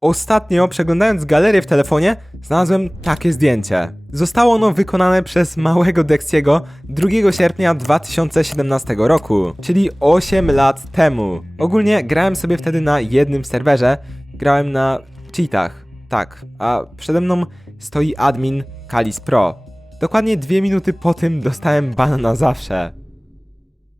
Ostatnio, przeglądając galerię w telefonie, znalazłem takie zdjęcie. Zostało ono wykonane przez małego Dexiego 2 sierpnia 2017 roku, czyli 8 lat temu. Ogólnie grałem sobie wtedy na jednym serwerze, grałem na cheatach, tak, a przede mną stoi admin Kalis Pro. Dokładnie dwie minuty po tym dostałem bana na zawsze.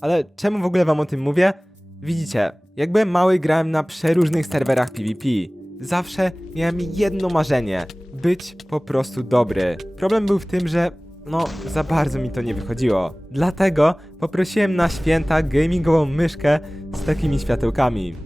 Ale czemu w ogóle wam o tym mówię? Widzicie, jak byłem mały grałem na przeróżnych serwerach PvP. Zawsze miałem jedno marzenie, być po prostu dobry. Problem był w tym, że no za bardzo mi to nie wychodziło. Dlatego poprosiłem na święta gamingową myszkę z takimi światełkami.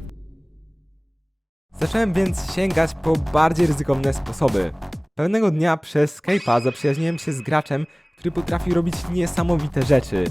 Zacząłem więc sięgać po bardziej ryzykowne sposoby. Pewnego dnia przez Skype'a zaprzyjaźniłem się z graczem, który potrafił robić niesamowite rzeczy.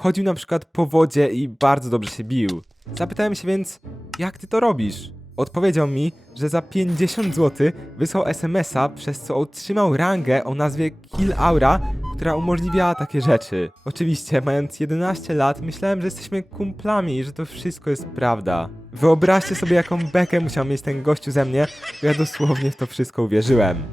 Chodził na przykład po wodzie i bardzo dobrze się bił. Zapytałem się więc, jak ty to robisz? Odpowiedział mi, że za 50 zł wysłał SMS-a, przez co otrzymał rangę o nazwie Kill Aura, która umożliwiała takie rzeczy. Oczywiście, mając 11 lat, myślałem, że jesteśmy kumplami i że to wszystko jest prawda. Wyobraźcie sobie, jaką bekę musiał mieć ten gościu ze mnie, bo ja dosłownie w to wszystko uwierzyłem.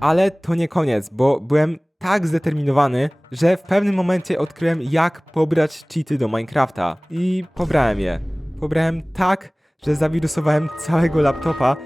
Ale to nie koniec, bo byłem tak zdeterminowany, że w pewnym momencie odkryłem, jak pobrać cheaty do Minecrafta. I pobrałem je. Pobrałem tak, że zawirusowałem całego laptopa,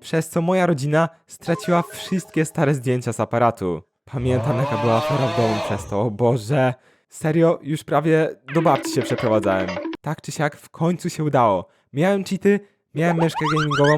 przez co moja rodzina straciła wszystkie stare zdjęcia z aparatu. Pamiętam, jaka była afera w domu przez to, o Boże. Serio, już prawie do babci się przeprowadzałem. Tak czy siak, w końcu się udało. Miałem cheaty, miałem myszkę gamingową,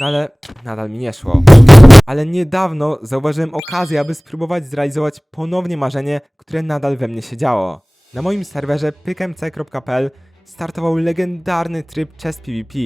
no ale nadal mi nie szło. Ale niedawno zauważyłem okazję, aby spróbować zrealizować ponownie marzenie, które nadal we mnie siedziało. Na moim serwerze pykmc.pl startował legendarny tryb Chess PvP.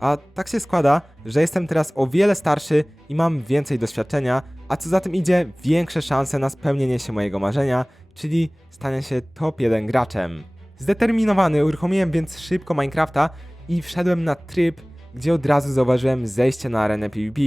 A tak się składa, że jestem teraz o wiele starszy i mam więcej doświadczenia, a co za tym idzie, większe szanse na spełnienie się mojego marzenia, czyli stanie się top 1 graczem. Zdeterminowany uruchomiłem więc szybko Minecrafta i wszedłem na tryb, gdzie od razu zauważyłem zejście na arenę PvP,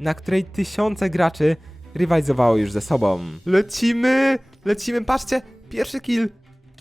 na której tysiące graczy rywalizowało już ze sobą. Lecimy! Lecimy, patrzcie! Pierwszy kill!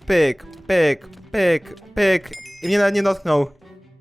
Pyk, pyk, pyk, pyk. I mnie nawet nie dotknął.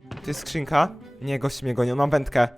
To jest skrzynka. Nie, gość mnie gonią, mam wędkę.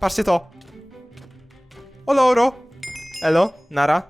Patrzcie to! Olo, oro! Elo, nara.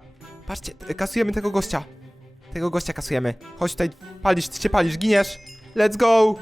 Patrzcie, kasujemy tego gościa. Tego gościa kasujemy. Chodź tutaj, palisz, ty się palisz, giniesz! Let's go!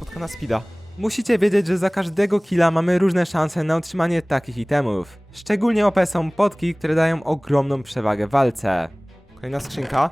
Podka na speeda. Musicie wiedzieć, że za każdego killa mamy różne szanse na otrzymanie takich itemów. Szczególnie OP są potki, które dają ogromną przewagę w walce. Kolejna skrzynka.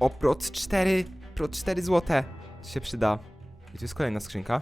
O, prot 4, prot 4 złote. To się przyda. I tu jest kolejna skrzynka.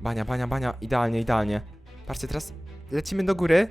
Bania, bania, bania. Idealnie, idealnie. Patrzcie, teraz lecimy do góry.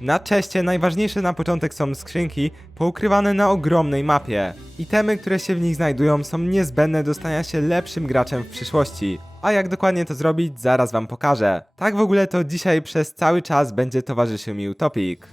Na czeście najważniejsze na początek są skrzynki poukrywane na ogromnej mapie. Itemy, które się w nich znajdują są niezbędne do stania się lepszym graczem w przyszłości. A jak dokładnie to zrobić, zaraz wam pokażę. Tak w ogóle to dzisiaj przez cały czas będzie towarzyszył mi Utopik.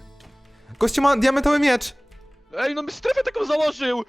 Gościu ma diamentowy miecz! Ej, no mi strefę taką założył!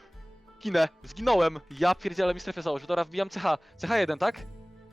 Kinę, zginąłem. Ja pierdzielę mi strefę założył. Dobra, wbijam CH. CH1, tak?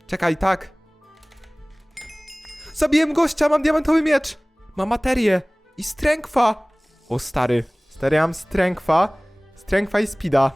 Czekaj, tak. Zabiłem gościa, mam diamentowy miecz! Mam materię i strengtha! O stary, stary, mam strengtha, strengtha i speeda.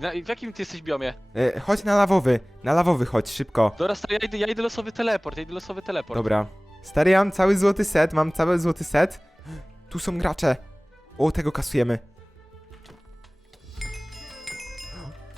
Na, w jakim ty jesteś biomie? E, chodź na lawowy, na lawowy chodź, szybko. Dobra, stary, ja idę, ja idę losowy teleport, ja idę losowy teleport. Dobra. Stary, ja mam cały złoty set, mam cały złoty set. Tu są gracze. O, tego kasujemy.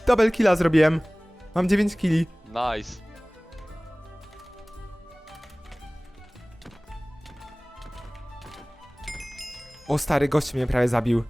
Double killa zrobiłem. Mam 9 killi. Nice. O stary, gość mnie prawie zabił.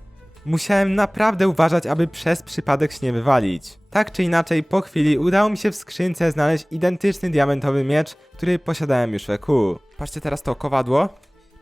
Musiałem naprawdę uważać, aby przez przypadek się nie wywalić. Tak czy inaczej, po chwili udało mi się w skrzynce znaleźć identyczny diamentowy miecz, który posiadałem już w EQ. Patrzcie teraz to kowadło.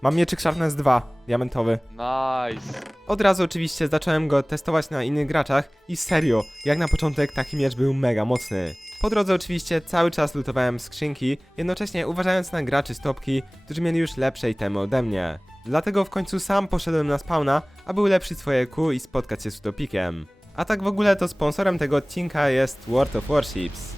Mam mieczyk Sharpness 2, diamentowy. Nice. Od razu oczywiście zacząłem go testować na innych graczach i serio, jak na początek taki miecz był mega mocny. Po drodze oczywiście cały czas lutowałem skrzynki, jednocześnie uważając na graczy stopki, którzy mieli już lepsze itemy ode mnie. Dlatego w końcu sam poszedłem na spawna, aby ulepszyć swoje Q i spotkać się z Utopikiem. A tak w ogóle to sponsorem tego odcinka jest World of Warships.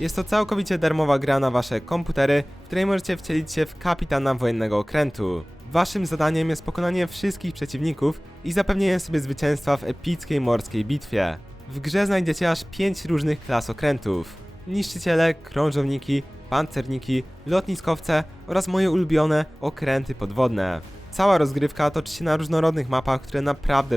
Jest to całkowicie darmowa gra na wasze komputery, w której możecie wcielić się w kapitana wojennego okrętu. Waszym zadaniem jest pokonanie wszystkich przeciwników i zapewnienie sobie zwycięstwa w epickiej morskiej bitwie. W grze znajdziecie aż 5 różnych klas okrętów. Niszczyciele, krążowniki, pancerniki, lotniskowce oraz moje ulubione okręty podwodne. Cała rozgrywka toczy się na różnorodnych mapach, które naprawdę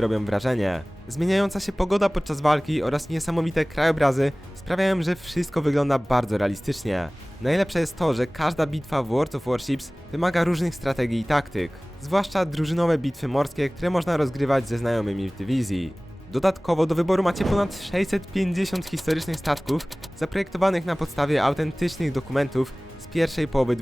robią wrażenie. Zmieniająca się pogoda podczas walki oraz niesamowite krajobrazy sprawiają, że wszystko wygląda bardzo realistycznie. Najlepsze jest to, że każda bitwa w World of Warships wymaga różnych strategii i taktyk, zwłaszcza drużynowe bitwy morskie, które można rozgrywać ze znajomymi w dywizji. Dodatkowo do wyboru macie ponad 650 historycznych statków zaprojektowanych na podstawie autentycznych dokumentów z pierwszej połowy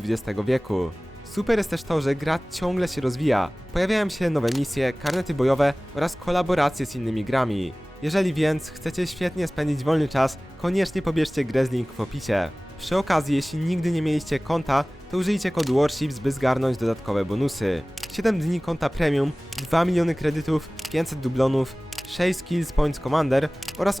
XX wieku. Super jest też to, że gra ciągle się rozwija. Pojawiają się nowe misje, karnety bojowe oraz kolaboracje z innymi grami. Jeżeli więc chcecie świetnie spędzić wolny czas, koniecznie pobierzcie grę z link w opisie. Przy okazji, jeśli nigdy nie mieliście konta, to użyjcie kodu Warships, by zgarnąć dodatkowe bonusy. 7 dni konta premium, 2 miliony kredytów, 500 dublonów, 6 skills points commander oraz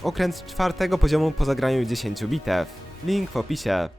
okręt czwartego poziomu po zagraniu 10 bitew. Link w opisie.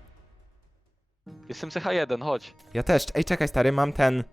Jestem CH1, chodź. Ja też. Ej, czekaj stary, mam ten...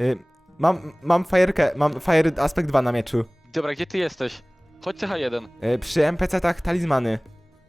Y, mam, mam fajerkę, mam Fire Aspect 2 na mieczu. Dobra, gdzie ty jesteś? Chodź CH1. Y, przy NPC-tach talizmany.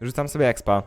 Rzucam sobie expa.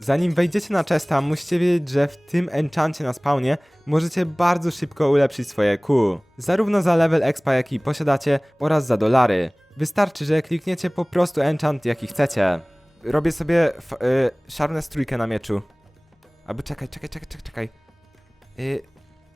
Zanim wejdziecie na chesta, musicie wiedzieć, że w tym enchancie na spawnie możecie bardzo szybko ulepszyć swoje Q. Zarówno za level expa, jaki posiadacie, oraz za dolary. Wystarczy, że klikniecie po prostu enchant, jaki chcecie. Robię sobie y, sharpness trójkę na mieczu. Albo czekaj, czekaj, czekaj, czekaj, czekaj. Y,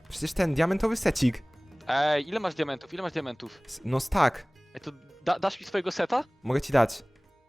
przecież ten diamentowy secik. Ej, ile masz diamentów? Ile masz diamentów? S- No tak, Ej, to da, dasz mi swojego seta? mogę ci dać.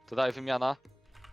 To daj, wymiana.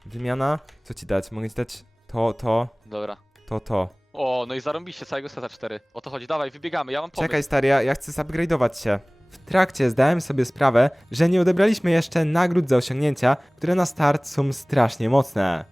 Wymiana? Co ci dać? Mogę ci dać to, to, Dobra. to, to. O, no i zarąbiście całego seta 4. O to chodzi, dawaj, wybiegamy, ja mam pomysł. Czekaj stary, ja, ja chcę zupgrade'ować się. W trakcie zdałem sobie sprawę, że nie odebraliśmy jeszcze nagród za osiągnięcia, które na start są strasznie mocne.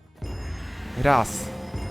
Raz,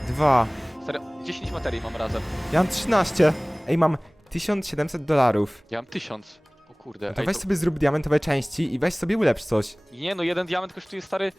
dwa, Serio, 10 materii mam razem. ja mam 13. Ej, mam 1700 dolarów. Ja mam 1000. O kurde. No to Ej, weź sobie zrób diamentowe części i weź sobie ulepsz coś. Nie no, jeden diament kosztuje stary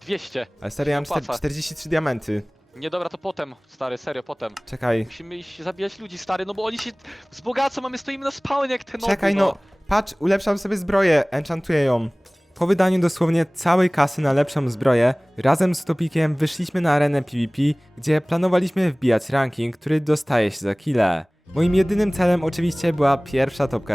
200. Ale stary, ja mam Opłaca. 4, 43 diamenty. Nie dobra, to potem, stary, serio, potem. Czekaj, Musimy iść zabijać ludzi, stary, no bo oni się wzbogacą, a my stoimy na spawnie jak te nogi, czekaj no. Patrz, ulepszam sobie zbroję, enchantuję ją. Po wydaniu dosłownie całej kasy na lepszą zbroję, razem z Topikiem wyszliśmy na arenę PvP, gdzie planowaliśmy wbijać ranking, który dostaje się za kile. Moim jedynym celem oczywiście była pierwsza topka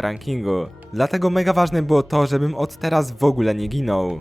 rankingu. Dlatego mega ważne było to, żebym od teraz w ogóle nie ginął.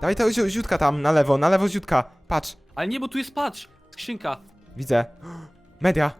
Dawaj to ziu- ziutka tam, na lewo, na lewo ziutka. Patrz, Ale nie, bo tu jest patrz! Skrzynka. widzę. Media.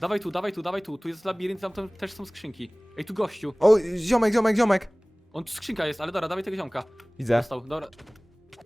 Dawaj tu, dawaj tu, dawaj tu. Tu jest labirynt, tam, tam też są skrzynki. Ej, tu gościu. O, ziomek, ziomek, ziomek. On tu skrzynka jest, ale dobra, dawaj tego ziomka. Widzę. Dostał, dobra.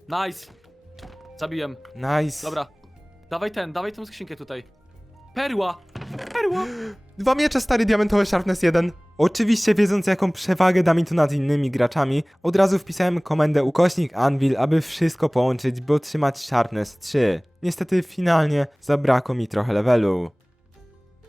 Nice. Zabiłem. Nice. Dobra. Dawaj ten, dawaj tą skrzynkę tutaj. Perła! Perła! Dwa miecze stary diamentowy Sharpness 1. Oczywiście wiedząc jaką przewagę da mi to nad innymi graczami, od razu wpisałem komendę ukośnik Anvil, aby wszystko połączyć, by otrzymać Sharpness 3. Niestety finalnie zabrakło mi trochę levelu.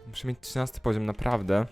Muszę mieć 13 poziom, naprawdę.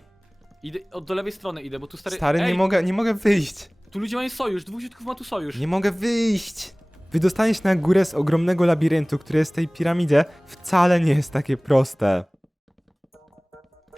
Idę, od do lewej strony idę, bo tu stary... Stary, Ej, nie mogę, nie mogę wyjść. Tu ludzie mają sojusz, dwóch ziutków ma tu sojusz. Nie mogę wyjść. Wydostanie się na górę z ogromnego labiryntu, który jest w tej piramidzie, wcale nie jest takie proste.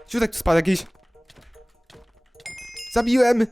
Ciutek tu spadł jakiś. Zabiłem!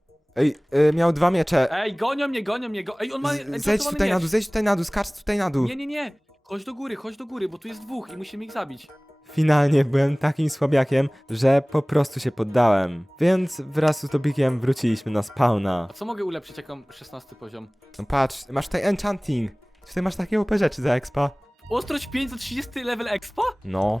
Ej, y, miał dwa miecze. Ej, gonią mnie, gonią mnie, go... Ej, on ma... Z- Zejdź tutaj na dół, zejdź tutaj na dół, skacz tutaj na dół. Nie, nie, nie. Chodź do góry, chodź do góry, bo tu jest dwóch i musimy ich zabić. Finalnie byłem takim słabiakiem, że po prostu się poddałem. Więc wraz z Utopikiem wróciliśmy na spawna. A co mogę ulepszyć, jak mam 16 poziom? No patrz, masz tutaj enchanting. Tutaj masz takie OP rzeczy za expa. Ostrość 5 za 30 level expa? No.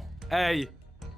Ej,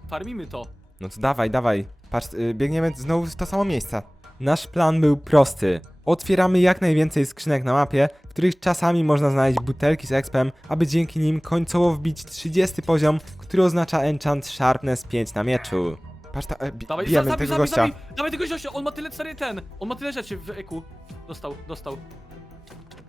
farmimy to. No to dawaj, dawaj. Patrz, y, biegniemy znowu w to samo miejsce. Nasz plan był prosty. Otwieramy jak najwięcej skrzynek na mapie, w których czasami można znaleźć butelki z expem, aby dzięki nim końcowo wbić 30 poziom, który oznacza enchant Sharpness 5 na mieczu. Patrz, ta, e, bi- Dawaj, bijemy zabij, tego zabij, gościa. zabij, dawaj tego gościa, on ma tyle stary ten, on ma tyle rzeczy w eku. Dostał, dostał.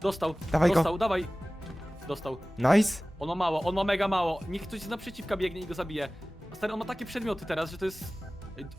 Dostał, Dawaj go. dostał, dawaj. Dostał. Nice. On ma mało, on ma mega mało. Niech ktoś z naprzeciwka biegnie i go zabije. A stary, on ma takie przedmioty teraz, że to jest...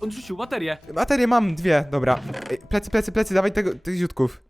On rzucił baterię. Materię mam, dwie, dobra. Ej, plecy, plecy, plecy, dawaj tego, tych ziutków.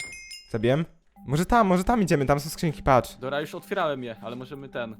Zabiłem? Może tam, może tam idziemy, tam są skrzynki, patrz. Dobra, już otwierałem je, ale możemy ten.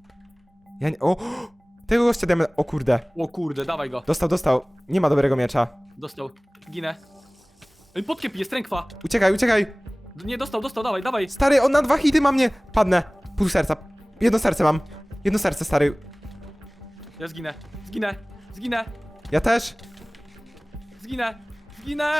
Ja nie, o, tego gościa dajmy, o kurde. O kurde, dawaj go. Dostał, dostał, nie ma dobrego miecza. Dostał. Ginę. Ej, podkiep jest rękwa. Uciekaj, uciekaj. Nie, dostał, dostał, dawaj, dawaj. Stary, on na dwa hity ma mnie. Padnę. Pół serca. Jedno serce mam. Jedno serce, stary. Ja zginę, zginę, zginę, Ja też. Zginę, zginę!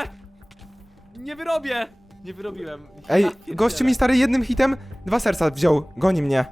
Nie wyrobię! Nie wyrobiłem. Ej, Ja pierdzielę. gościu mi stary jednym hitem dwa serca wziął. Goni mnie.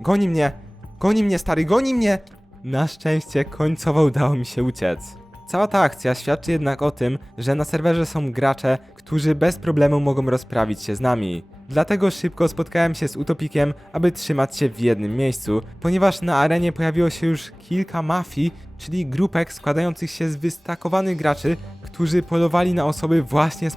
Goni mnie. Goni mnie, stary, goni mnie. Na szczęście końcowo udało mi się uciec. Cała ta akcja świadczy jednak o tym, że na serwerze są gracze, którzy bez problemu mogą rozprawić się z nami. Dlatego szybko spotkałem się z Utopikiem, aby trzymać się w jednym miejscu, ponieważ na arenie pojawiło się już kilka mafii, czyli grupek składających się z wystakowanych graczy, którzy polowali na osoby właśnie z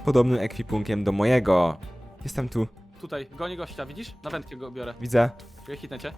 podobnym ekwipunkiem do mojego. Jestem tu, Tutaj, goni gościa, widzisz? Na wędkę go biorę. widzę. Ja hitnę cię.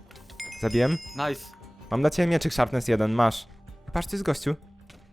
Zabiłem. Nice. Mam dla ciebie mieczyk Sharpness 1, masz. Patrz, to jest gościu.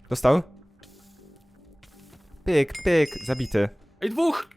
Dostał? Pyk, pyk, zabity. Ej, dwóch!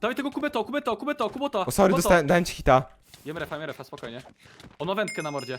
Dawaj tego kubeto, kubeto, kubeto, kuboto. O, sorry, kuboto. dostałem, dałem ci hita. Jem refa, jem refa, spokojnie. On ma wędkę na mordzie.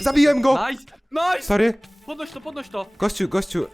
Zabiłem go! Nice! Nice! Sorry, Podnoś to, podnoś to. gościu, gościu,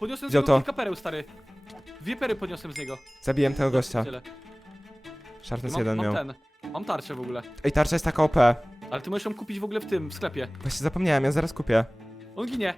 Podniosłem z Wziął niego to. kilka pereł, stary. Dwie pery podniosłem z niego. zabiłem tego gościa. Tyle. Sharpness Mam, 1 mam miał. ten. Mam tarczę w ogóle. Ej, tarcza jest taka OP. Ale ty możesz ją kupić w ogóle w tym, w sklepie. Właśnie zapomniałem, ja zaraz kupię. On ginie.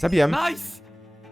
Zabiłem. Nice!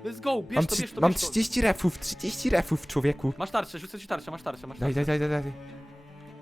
Let's go, bierz Mam, to, bierz to, mam bierz to. 30 refów, 30 refów, człowieku. Masz tarczę, rzucę ci tarczę, masz tarczę, masz Daj, tarczę. daj, daj, daj, daj.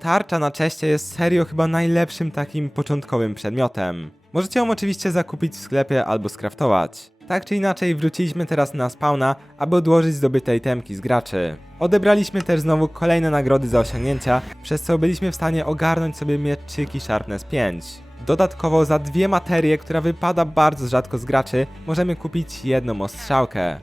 Tarcza na czeście jest serio chyba najlepszym takim początkowym przedmiotem. Możecie ją oczywiście zakupić w sklepie albo skraftować. Tak czy inaczej wróciliśmy teraz na spawna, aby odłożyć zdobyte itemki z graczy. Odebraliśmy też znowu kolejne nagrody za osiągnięcia, przez co byliśmy w stanie ogarnąć sobie mieczyki Sharpness 5. Dodatkowo za dwie materie, która wypada bardzo rzadko z graczy, możemy kupić jedną ostrzałkę.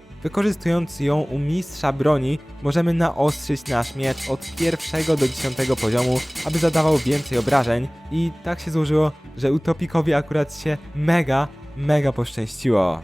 Wykorzystując ją u mistrza broni, możemy naostrzyć nasz miecz od pierwszego do dziesiątego poziomu, aby zadawał więcej obrażeń i tak się złożyło, że Utopikowi akurat się mega, mega poszczęściło.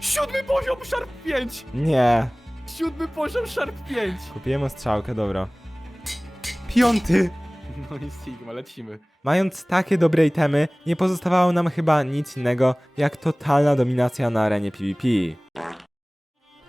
Siódmy poziom, Sharp 5! Nie, Siódmy poziom, Sharp 5! kupiłem ostrzałkę, dobra. Piąty! No i Sigma, lecimy. Mając takie dobre itemy, nie pozostawało nam chyba nic innego, jak totalna dominacja na arenie PvP.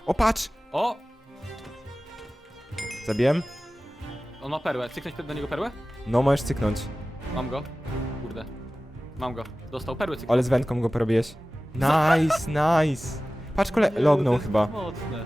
O patrz! O! Zabiłem? On ma perłę. Cyknąć do niego perłę? No, możesz cyknąć. Mam go. Kurde. Mam go. Dostał perłę cyknąć. Ale z wędką go porobiłeś. Nice, nice. Patrz, kole... lognął chyba. Mocne.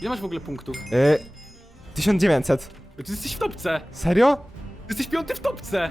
Ile masz w ogóle punktów? Y... 1900. Ty jesteś w topce! Serio? Ty jesteś piąty w topce!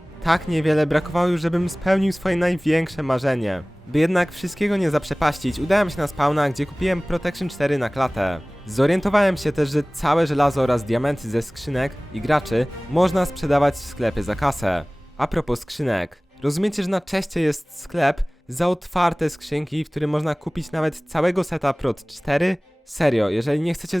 Tak niewiele brakowało już, żebym spełnił swoje największe marzenie. By jednak wszystkiego nie zaprzepaścić, udałem się na spawna, gdzie kupiłem Protection 4 na klatę. Zorientowałem się też, że całe żelazo oraz diamenty ze skrzynek i graczy można sprzedawać w sklepie za kasę. A propos skrzynek. Rozumiecie, że na czeście jest sklep za otwarte skrzynki, w którym można kupić nawet całego seta Prot 4? Serio, jeżeli nie chcecie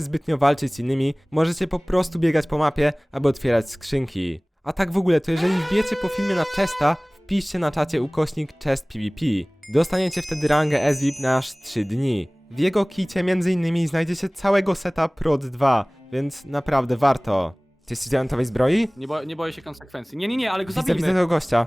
zbytnio walczyć z innymi, możecie po prostu biegać po mapie, aby otwierać skrzynki. A tak w ogóle, to jeżeli wbijecie po filmie na Chesta, wpiszcie na czacie ukośnik Chest PvP. Dostaniecie wtedy rangę SVIP na aż 3 dni. W jego kicie m.in. znajdziecie całego seta Prot 2, więc naprawdę warto. Ty jesteś diamentowej zbroi? Nie, bo, nie boję się konsekwencji. Nie, nie, nie, ale go Widzę, widzę zabijmy. tego gościa.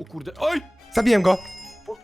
O kurde. Oj! Zabiłem go!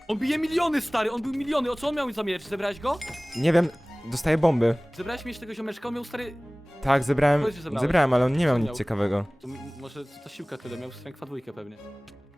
On bije miliony, stary, on był miliony. O co on miał za miecz? Zebrałeś go? Nie wiem, dostaję bomby. Zebrałeś miecz tego ziomeczka? On miał stary... Tak, zebrałem, Powiedz, że zebrałeś. zebrałem, ale on nie miał nic miał? ciekawego. To, może to, to siłka tyle, miał strękwa dwójkę pewnie.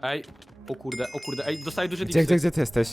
Ej, o kurde, o kurde, ej, dostaję duże Gdzie, dipsy. gdzie, gdzie ty jesteś?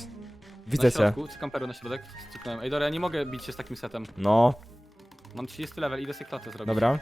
Widzę na cię. środku, cykam perłę na środek, cyknąłem. Ej, dobra, ja nie mogę bić się z takim setem. No, Mam 30 level, idę sobie klatę zrobić. dobra.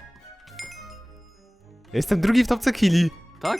Jestem drugi w topce killi. Tak?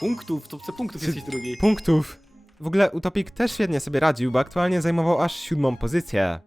Punktów, w topce punktów Czy- jesteś drugi. punktów. W ogóle Utopik też świetnie sobie radził, bo aktualnie zajmował aż siódmą pozycję.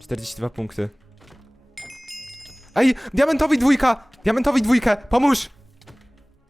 42 punkty. Ej, diamentowi dwójka! Diamentowi dwójkę, pomóż!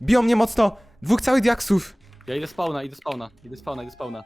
Biją mnie mocno! Dwóch całych diaksów! Ja idę spawna, idę spawna, idę spawna, idę spawna.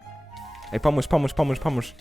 Ej, pomóż, pomóż, pomóż, pomóż.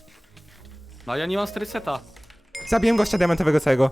No ja nie mam stary seta. Zabiłem gościa diamentowego całego.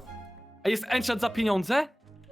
A jest enchant za pieniądze? Ja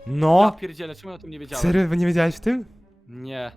No! pierdzielę, czemu ja o tym nie wiedziałem? Serio, wy nie wiedziałeś w tym? Nie.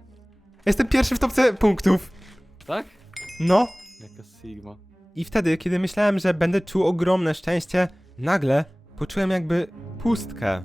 Jestem pierwszy w topce punktów. Tak? No. Jaka sigma. I wtedy, kiedy myślałem, że będę czuł ogromne szczęście, nagle poczułem jakby pustkę.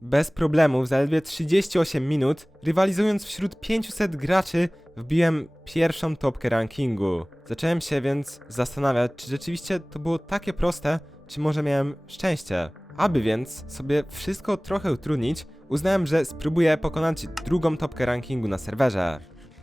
Bez problemu, w zaledwie 38 minut, rywalizując wśród 500 graczy, wbiłem pierwszą topkę rankingu. Zacząłem się więc zastanawiać, czy rzeczywiście to było takie proste, czy może miałem szczęście. Aby więc sobie wszystko trochę utrudnić, uznałem, że spróbuję pokonać drugą topkę rankingu na serwerze.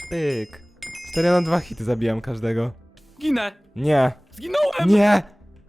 Pyk. 4 na 2 hity zabijam każdego. Ginę! Nie, Zginąłem! nie!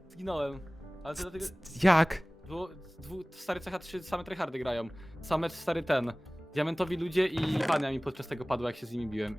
Zginąłem. Ale to dlatego... Jak? Bo dwu, stary CH3 same tryhardy grają. Same stary ten. Diamentowi ludzie i pania mi podczas tego padło, jak się z nimi biłem.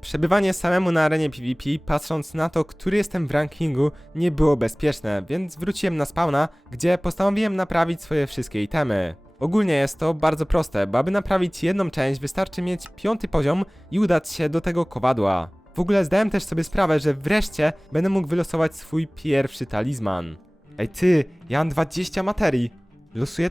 Przebywanie samemu na arenie PvP, patrząc na to, który jestem w rankingu, nie było bezpieczne, więc wróciłem na spawna, gdzie postanowiłem naprawić swoje wszystkie itemy. Ogólnie jest to bardzo proste, bo aby naprawić jedną część wystarczy mieć piąty poziom i udać się do tego kowadła. W ogóle zdałem też sobie sprawę, że wreszcie będę mógł wylosować swój pierwszy talizman. Ej ty, ja mam 20 materii. Losuję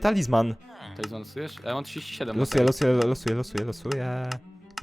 talizman. Tutaj zlansujesz? Ja mam 37. Losuję, losuję, losuję, losuję, losuję.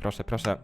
Proszę, proszę.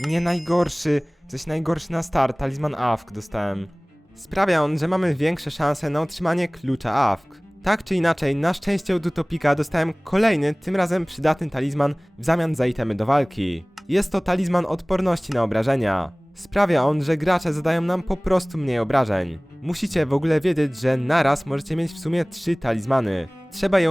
Nie najgorszy. Coś najgorszy na start. Talizman AFK dostałem. Sprawia on, że mamy większe szanse na otrzymanie klucza AFK. Tak czy inaczej, na szczęście od Utopika dostałem kolejny, tym razem przydatny talizman w zamian za itemy do walki. Jest to talizman odporności na obrażenia. Sprawia on, że gracze zadają nam po prostu mniej obrażeń. Musicie w ogóle wiedzieć, że naraz możecie mieć w sumie trzy talizmany. Trzeba je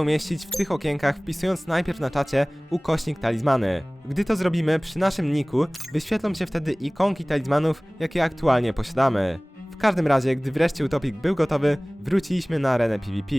umieścić w tych okienkach, wpisując najpierw na czacie ukośnik talizmany. Gdy to zrobimy, przy naszym niku wyświetlą się wtedy ikonki talizmanów, jakie aktualnie posiadamy. W każdym razie, gdy wreszcie Utopik był gotowy, wróciliśmy na arenę PvP.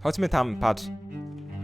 Chodźmy tam, patrz.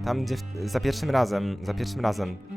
Tam gdzie w, za pierwszym razem, za pierwszym razem.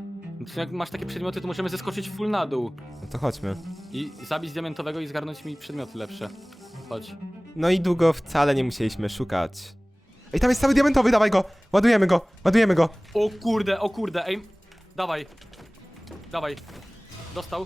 Jak masz takie przedmioty, to możemy zeskoczyć full na dół. No to chodźmy. I zabić diamentowego i zgarnąć mi przedmioty lepsze. Chodź. No i długo wcale nie musieliśmy szukać. Ej, tam jest cały diamentowy, dawaj go! Ładujemy go, ładujemy go! O kurde, o kurde, ej. Dawaj. Dawaj. Dostał.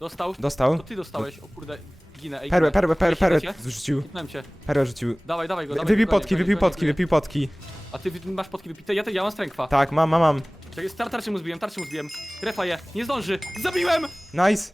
Dostał. Dostał. To ty dostałeś, o kurde. Ginę, ej. Perłę, ginę. perłę, perłę, perłę. Rzucił. Cię. Perłę rzucił. Dawaj, dawaj go, dawaj Wypił gonię, potki, gonię, wypił gonię, potki, gonię. wypił potki. A ty masz potki wypite? Ja, te, ja mam strękwa. Tak, mam, mam, mam. Czekaj, tar tarczy mu zbiłem, tarczy mu zbiłem. Trefa je, nie zdąży. Zabiłem! Nice.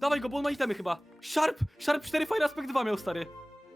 Dawaj go, bo on ma itemy chyba. Sharp, Sharp 4 Fire Aspect 2 miał stary.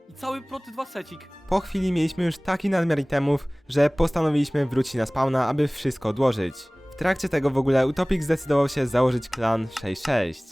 I cały proty 2 secik. Po chwili mieliśmy już taki nadmiar itemów, że postanowiliśmy wrócić na spawna, aby wszystko odłożyć. W trakcie tego w ogóle Utopik zdecydował się założyć klan 66.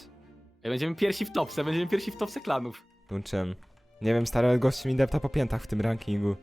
Ej, będziemy pierwsi w topce, będziemy pierwsi w topce klanów. Czym? Nie wiem, stary, ale gość mi depta po piętach w tym rankingu.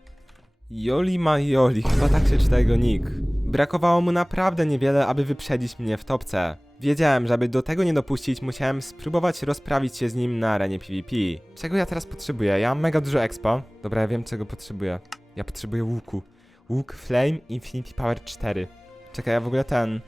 Joli ma Joli, chyba tak się czyta jego nick. Brakowało mu naprawdę niewiele, aby wyprzedzić mnie w topce. Wiedziałem, że aby do tego nie dopuścić, musiałem spróbować rozprawić się z nim na arenie PvP. Czego ja teraz potrzebuję? Ja mam mega dużo expa. Dobra, ja wiem czego potrzebuję. Ja potrzebuję łuku. Łuk Flame Infinity Power 4. Czekaj, ja w ogóle ten...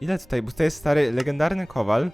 Ile tutaj? Bo to jest stary legendarny kowal.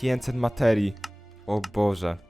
500 materii. O Boże.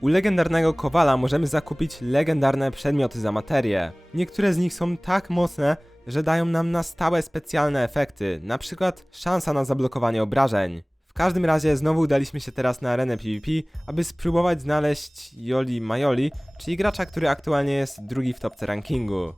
U legendarnego kowala możemy zakupić legendarne przedmioty za materię. Niektóre z nich są tak mocne, że dają nam na stałe specjalne efekty, na przykład szansa na zablokowanie obrażeń. W każdym razie znowu udaliśmy się teraz na arenę PvP, aby spróbować znaleźć Joli Majoli, czyli gracza, który aktualnie jest drugi w topce rankingu.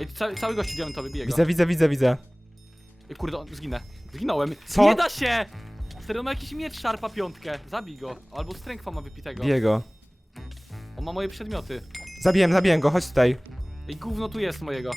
Ej, cały, cały gości diamentowy bije go. Widzę, widzę, widzę, widzę. Ej, kurde, on, zginę. Zginąłem. Co? Nie da się! On ma jakiś miecz szarpa piątkę. Zabij go. Albo strękwa ma wypitego. Biję go. On ma moje przedmioty. Zabiłem, zabiłem go, chodź tutaj. Ej, gówno tu jest mojego.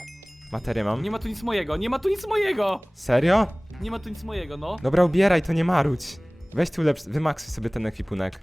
Materię mam. Nie ma tu nic mojego, nie ma tu nic mojego! Serio? Nie ma tu nic mojego, no. Dobra, ubieraj, to nie marudź. Weź tu lepszy, wymaksuj sobie ten ekwipunek.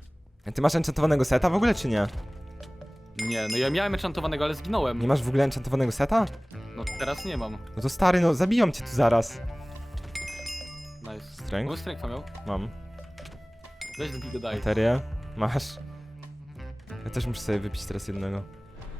Ty masz enchantowanego seta w ogóle, czy nie? Nie, no ja miałem enchantowanego, ale zginąłem. Nie masz w ogóle enchantowanego seta? No teraz nie mam. No to stary, no zabiją cię tu zaraz. Nice. Strength? On strength miał. Mam. Weź do go daj. Materię? Masz. Ja też muszę sobie wypić teraz jednego.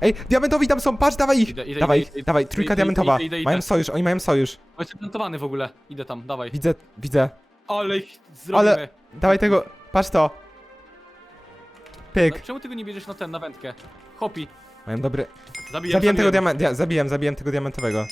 Ej, diamentowi tam są, patrz, dawaj ich! Idę, idę, dawaj, idę, idę, dawaj, idę, trójka idę, diamentowa. idę, idę, idę. Mają sojusz, oni mają sojusz. On jest enchantowany w ogóle. Idę tam, dawaj. Widzę, widzę. Ale ich zrobimy. Dawaj tego, patrz to. No, Pyk. czemu ty go nie bierzesz na ten, na wędkę? Hopi. Mają dobry... Zabiję, Zabiłem tego diament... Dia zabiłem, zabiłem tego diamentowego.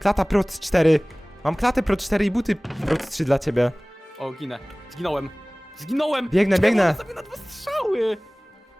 Klata prot 4. Mam klatę prot 4 i buty prot 3 dla ciebie. O, ginę. Zginąłem. Zginąłem! Biegnę, Czemu biegnę. on zabił na dwa strzały!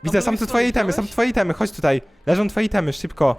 Widzę, były tu twoje itemy, są widziałeś? twoje itemy, chodź tutaj. Leżą twoje itemy, szybko.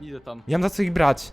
Idę tam. Nie mam za co ich brać.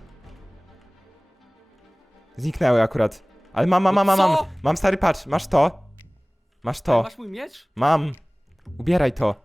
Zniknęły akurat. Ale mam, mam, mam, mam, mam. Co? Mam stary patrz, masz to. Masz to. Masz mój miecz? Mam. Ubieraj to.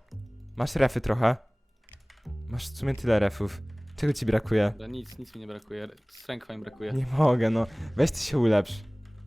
Masz refy trochę. Masz w sumie tyle refów. Czego ci brakuje? No, nic, nic mi nie brakuje. Strength'a mi brakuje. Nie mogę, no. Weź ty się ulepsz.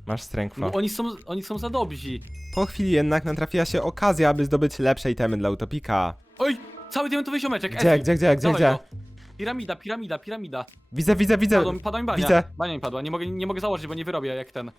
Masz No, strength'a. oni są, oni są za dobrzy. Po chwili jednak natrafiła się okazja, aby zdobyć lepsze itemy dla Utopika. Oj! Cały diamentowy ziomeczek, Gdzie, Efi. gdzie, gdzie, gdzie, Dawaj gdzie? go. Piramida, piramida, piramida. Widzę, widzę, widzę. Padła, mi- padła mi bania. Widzę. Bania mi padła, nie mogę, nie mogę założyć, bo nie wyrobię jak ten.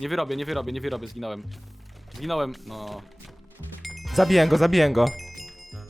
Nie wyrobię, nie wyrobię, nie wyrobię, zginąłem. Zginąłem, no. Zabiję go, zabiję go.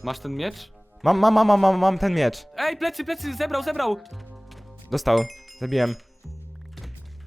Masz ten miecz? Mam, mam, mam, mam, mam, mam ten miecz. Ej, plecy, plecy, zebrał, zebrał! Dostał. Zabiłem.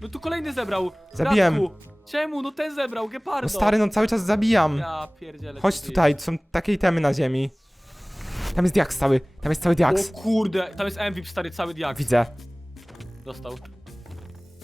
No tu kolejny zebrał. Zabiłem. Radku. Czemu? No ten zebrał, Gepardo. No stary, no cały czas zabijam. Ja pierdzielę. Chodź ty. tutaj, są takie itemy na ziemi. Tam jest diaks cały, tam jest cały diaks. O kurde, tam jest MVP stary, cały diak. Widzę. Dostał.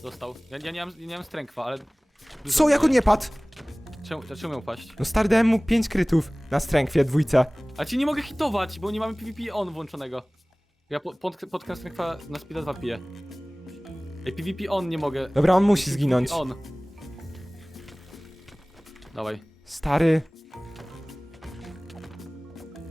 Dostał. Ja, ja nie mam, nie mam strękwa, ale... Co, jak on nie padł? Czemu, czemu miał paść? No stary, dałem mu 5 krytów na strękwie, dwójce. A ci nie mogę hitować, bo nie mamy PvP on włączonego. Ja po, pod, pod strękwa na speeda 2 piję. Ej, PvP on nie mogę. Dobra, on musi PvP zginąć. On. Dawaj, Stary.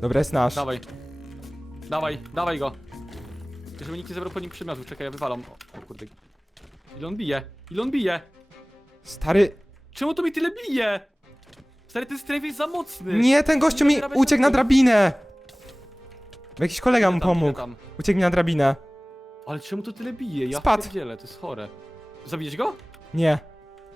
Dobra, jest nasz. dawaj. Dawaj, dawaj go. Żeby nikt nie zebrał po nim przedmiotów, czekaj, ja wywalam. O, o kurde. Ile on bije? Ile on bije? Stary. Czemu to mi tyle bije? Stary, ten strength jest za mocny. Nie, ten gościu mi uciekł na tam. drabinę. Jakiś kolega Ile mu tam, ile pomógł. tam? Uciekł mi na drabinę. Ale czemu to tyle bije? Ja Spadł. pierdzielę, to jest chore. Zabijeś go? Nie.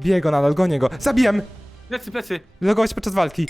Biję go nadal, gonię go. Zabiłem! Plecy, plecy. Logować podczas walki.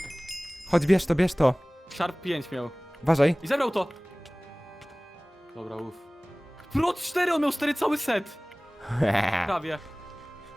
Chodź, bierz to, bierz to. Sharp 5 miał. Uważaj. I zebrał to! Dobra, uff. Prot 4, on miał stary cały set! Prawie.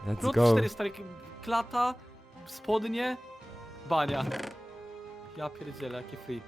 Let's Prot go. 4, stary, k- klata, spodnie, bania. Ja pierdzielę, jakie free.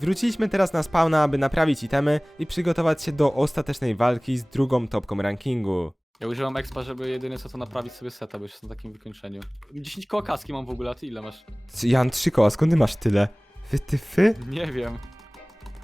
Wróciliśmy teraz na spawna, aby naprawić itemy i przygotować się do ostatecznej walki z drugą topką rankingu. Ja używam expa, żeby jedyne co to naprawić sobie seta, bo już jest na takim wykończeniu. 10 koła kaski mam w ogóle, a ty ile masz? C- Jan, trzy koła, skąd ty masz tyle? Wytyfy? Nie wiem.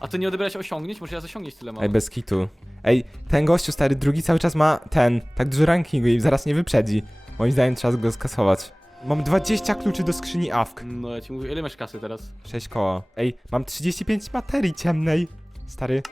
A ty nie odebrałeś osiągnięć? Może ja z osiągnięć tyle mam. Ej, bez kitu. Ej, ten gościu stary drugi cały czas ma ten, tak dużo rankingu i zaraz nie wyprzedzi. Moim zdaniem trzeba go skasować. Mam 20 kluczy do skrzyni AFK. No ja ci mówię, ile masz kasy teraz? 6 koła. Ej, mam 35 materii ciemnej. Stary.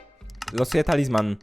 Losuję talizman.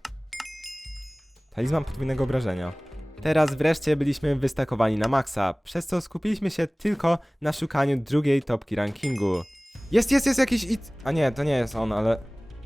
Talizman podwójnego obrażenia. Teraz wreszcie byliśmy wystakowani na maksa, przez co skupiliśmy się tylko na szukaniu drugiej topki rankingu. Jest, jest, jest jakiś it... A nie, to nie jest on, ale...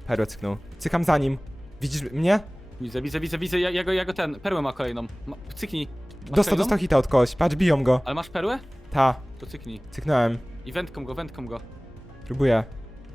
Perłę cyknął. Cykam za nim. Widzisz mnie? Widzę, widzę, widzę, widzę, ja, ja, go, ja go ten, perłę ma kolejną. Ma, cyknij. Masz Dostał, kolejną? dostał hita od kogoś. Patrz, biją go. Ale masz perłę? Ta, To cyknij. cyknąłem. I wędką go, wędką go. Próbuję.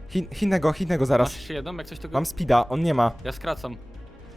Hin, hinę go, hinę go zaraz. Masz jeszcze jedną, jak coś to go... Mam speeda, on nie ma. Ja skracam.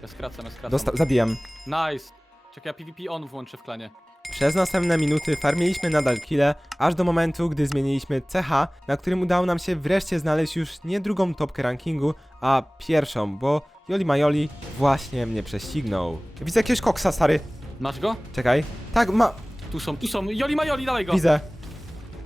Ja skracam, ja skracam. Dostał, zabiłem. Nice. Czekaj, ja PvP on włączę w klanie. Przez następne minuty farmiliśmy nadal kile, aż do momentu, gdy zmieniliśmy CH, na którym udało nam się wreszcie znaleźć już nie drugą topkę rankingu, a pierwszą, bo Joli Majoli właśnie mnie prześcignął. Widzę jakiegoś koksa, stary. Masz go? Czekaj. Tak, ma... Tu są, tu są. Joli ma Joli, dawaj go. Widzę.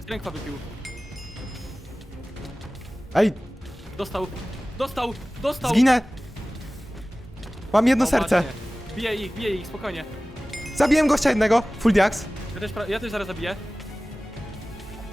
Strękwa wypił. Ej, Dostał. Dostał, dostał. zginę! Mam jedno O, serce. Bije ich, bije ich, spokojnie. Zabiłem gościa jednego. Full diax. Ja też, pra- ja też zaraz zabiję.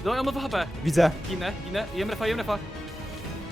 No, on ma 2 HP. Widzę. Ginę, ginę. Jem refa, jem refa.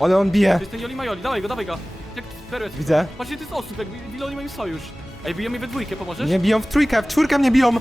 Ale on To bije. jest ten Joli Majoli, dawaj go, dawaj go. Jak perłę. Widzę. Patrzcie, to jest osób, jak ile oni mają sojusz. Ej, biją mnie we dwójkę, pomożesz? Nie biją w trójkę, w czwórkę mnie biją.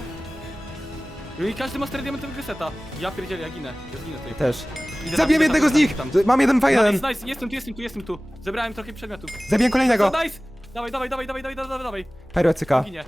I każdy ma stary diamentowego seta. Ja pierdzielę, ja ginę. Ja zginę tutaj. Też. Idę Zabiłem idę jednego z nich. tam. Mam jeden, dwa, jeden. Nice, nice, jestem tu, jestem tu, jestem tu. Zebrałem trochę przedmiotów. Zabiłem kolejnego. No, nice! Dawaj, dawaj, dawaj, dawaj, dawaj, dawaj, dawaj. Perłę cyka. Ginie.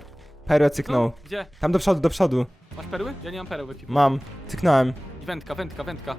Perłę cyknął. No, gdzie? Tam do przodu, do przodu. Masz perły? Ja nie mam pereł w ekipie. Mam. Cyknąłem. I wędka, wędka, wędka.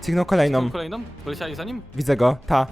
Cyknął kolejną. Tą kolejną? Poleciałeś za nim? Widzę go. Ta.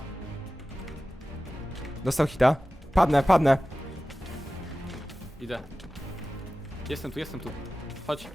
Dostał hita. Padnę, padnę. Idę. Jestem tu, jestem tu. Chodź.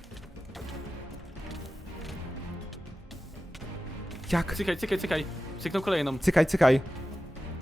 Jak? Cykaj, cykaj, cykaj. Cyknął kolejną. Cykaj, cykaj.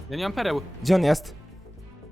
Ja nie mam pereł. Gdzie on jest?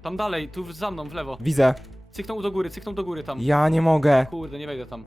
Tam dalej, tu za mną, w lewo. Widzę. Cyknął do góry, cyknął do góry tam. Ja nie mogę. Kurde, nie wejdę tam.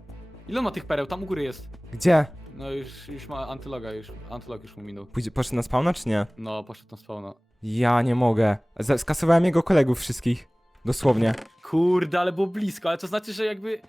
Ile on ma tych pereł? Tam u góry jest. Gdzie? No już, już ma antyloga, już. Antylog już mu minął. Pójdzie, poszedł na spawna czy nie? No, poszedł na spawna. Ja nie mogę. Z skasowałem jego kolegów wszystkich. Dosłownie. Kurde, ale było blisko, ale to znaczy, że jakby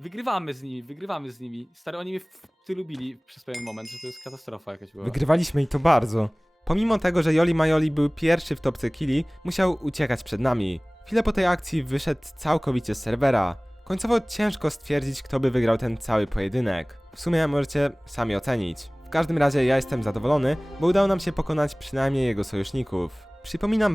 wygrywamy z nimi, wygrywamy z nimi. Stary, oni mnie w ty lubili przez pewien moment, że to jest katastrofa jakaś była. Wygrywaliśmy i to bardzo. Pomimo tego, że Joli Majoli był pierwszy w topce killi, musiał uciekać przed nami. Chwilę po tej akcji wyszedł całkowicie z serwera. Końcowo ciężko stwierdzić, kto by wygrał ten cały pojedynek. W sumie możecie sami ocenić. W każdym razie ja jestem zadowolony, bo udało nam się pokonać przynajmniej jego sojuszników. Przypominam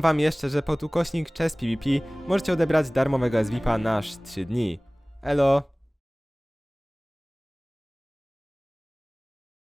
wam jeszcze, że pod ukośnik chess PvP możecie odebrać darmowego SVIP-a na aż 3 dni. Elo!